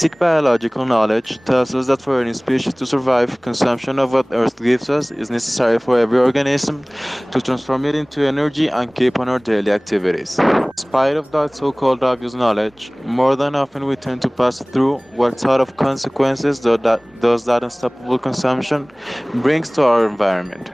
Basic biological knowledge tells us that for any species to survive, consumption of what Earth gives us is necessary for every organism to transform it into energy and keep on our daily activities. In spite of that so-called obvious knowledge, more than often we tend to pass through what sort of consequences that, does that unstoppable consumption brings to our environment.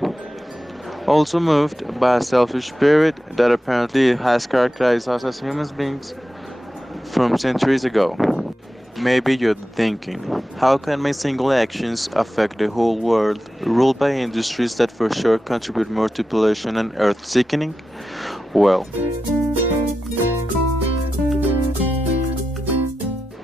Also moved by a selfish spirit that apparently has characterized us as human beings from centuries ago. Maybe you're thinking, how can my single actions affect the whole world, ruled by industries that for sure contribute more to pollution and earth sickening? Well,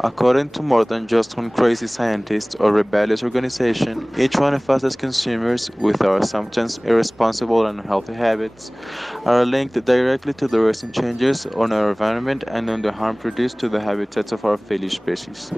According to more than just one crazy scientist or rebellious organization, each one of us as consumers, with our sometimes irresponsible and unhealthy habits, are linked directly to the recent changes on our environment and on the harm produced to the habitats of our fellow species.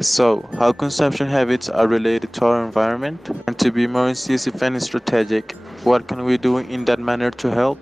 So, how consumption habits are related to our environment? And to be more incisive and strategic, what can we do in that manner to help?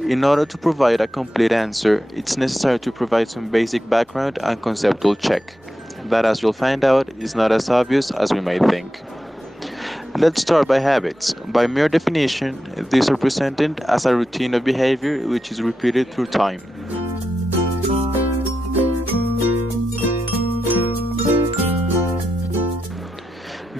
In order to provide a complete answer, it's necessary to provide some basic background and conceptual check. That, as you'll find out, is not as obvious as we might think. Let's start by habits. By mere definition, these are presented as a routine of behavior which is repeated through time.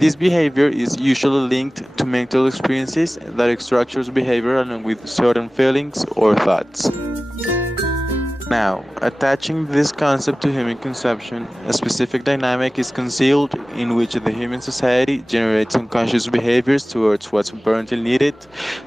This behavior is usually linked to mental experiences that structures behavior along with certain feelings or thoughts. Now, attaching this concept to human conception, a specific dynamic is concealed in which the human society generates unconscious behaviors towards what's apparently needed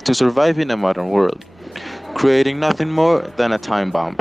to survive in a modern world, creating nothing more than a time bomb.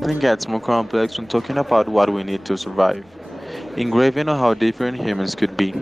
Nothing gets more complex when talking about what we need to survive, engraving on how different humans could be,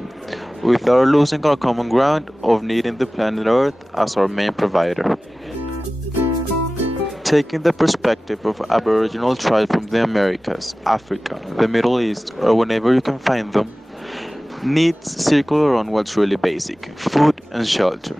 without losing our common ground of needing the planet Earth as our main provider. Taking the perspective of Aboriginal tribes from the Americas, Africa, the Middle East, or whenever you can find them, needs circle around what's really basic food and shelter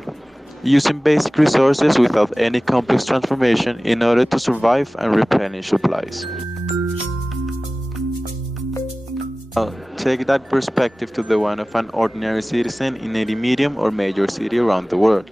using basic resources without any complex transformation in order to survive and replenish supplies. Take that perspective to the one of an ordinary citizen in any medium or major city around the world.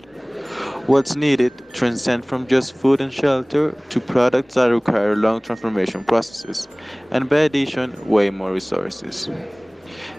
What's needed transcend from just food and shelter to products that require long transformation processes, and by addition, way more resources.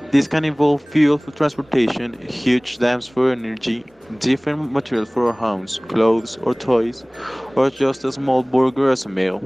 This can involve fuel for transportation, huge dams for energy, different material for our homes, clothes, or toys, or just a small burger as a meal,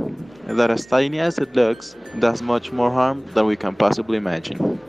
that as tiny as it looks, does much more harm than we can possibly imagine.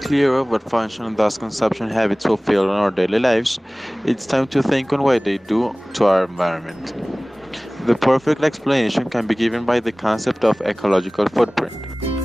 Clear of what function those consumption habits fulfill in our daily lives, it's time to think on what they do to our environment. The perfect explanation can be given by the concept of ecological footprint.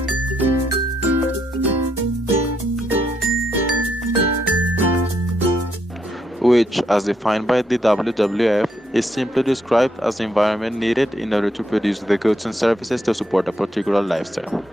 Which, as defined by the WWF, is simply described as the environment needed in order to produce the goods and services to support a particular lifestyle.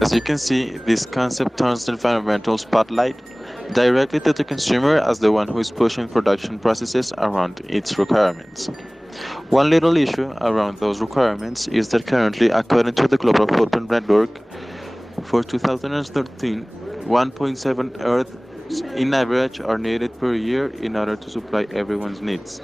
As you can see, this concept turns the environmental spotlight directly to the consumer as the one who is pushing production processes around its requirements. One little issue around those requirements is that currently, according to the Global Footprint Network, for 2013, 1.7 Earths in average are needed per year in order to supply everyone's needs.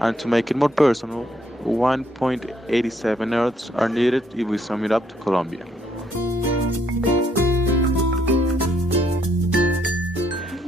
And to make it more personal, 1.87 Earths are needed if we sum it up to Colombia.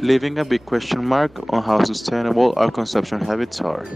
Leaving a big question mark on how sustainable our consumption habits are.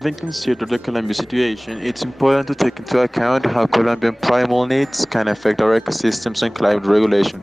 Having considered the Colombian situation, it's important to take into account how Colombian primal needs can affect our ecosystems and climate regulation.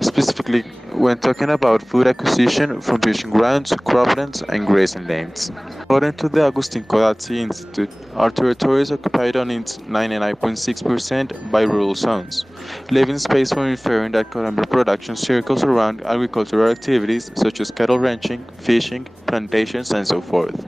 Specifically, when talking about food acquisition from fishing grounds, croplands, and grazing lands. According to the Agustin Codazzi Institute, our territory is occupied on its 99.6% by rural zones, leaving space for inferring that Colombian production circles around agricultural activities such as cattle ranching, fishing, plantations, and so forth,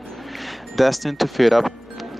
destined to feed up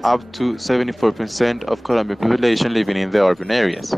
up to 74% of Colombian population living in the urban areas.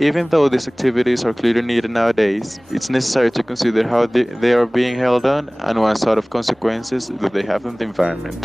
Even though these activities are clearly needed nowadays, it's necessary to consider how they, are being held on and what sort of consequences that they have on the environment.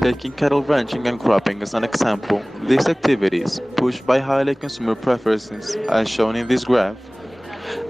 Taking cattle ranching and cropping as an example, these activities, pushed by highly consumer preferences as shown in this graph,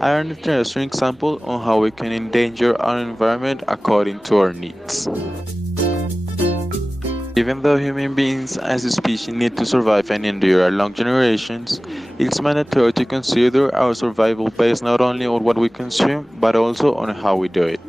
are an interesting example on how we can endanger our environment according to our needs. Even though human beings as a species need to survive and endure long generations, it's mandatory to consider our survival based not only on what we consume, but also on how we do it.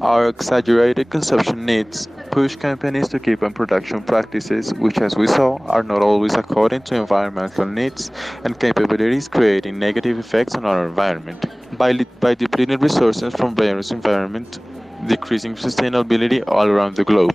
Our exaggerated consumption needs push companies to keep on production practices which as we saw are not always according to environmental needs and capabilities creating negative effects on our environment. By, by depleting resources from various environments, decreasing sustainability all around the globe,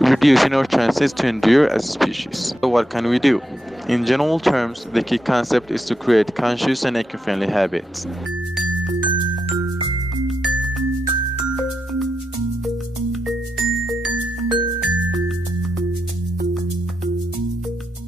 reducing our chances to endure as a species. So what can we do? In general terms, the key concept is to create conscious and eco-friendly habits.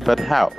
But how?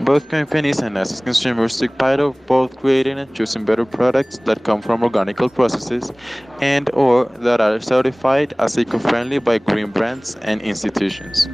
Both companies and as consumers take part of both creating and choosing better products that come from organical processes and or that are certified as eco-friendly by green brands and institutions.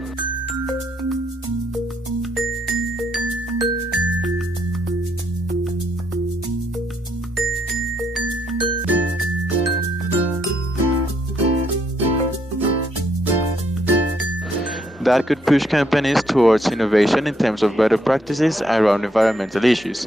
That could push companies towards innovation in terms of better practices around environmental issues,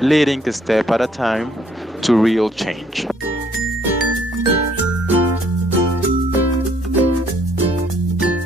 leading a step at a time to real change.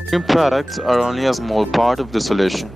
Green products are only a small part of the solution.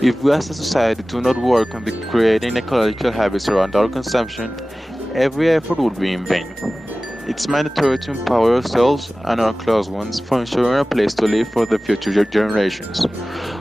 If we as a society do not work on creating ecological habits around our consumption, every effort would be in vain. It's mandatory to empower ourselves and our close ones for ensuring a place to live for the future generations,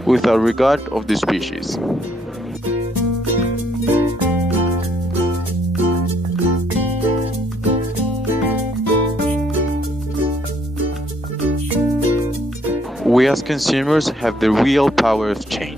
without regard of the species. We as consumers have the real power of change.